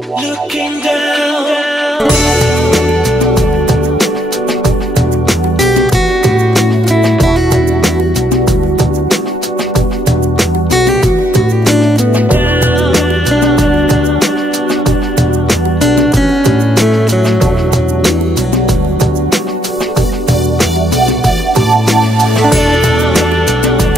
looking down.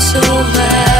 so bad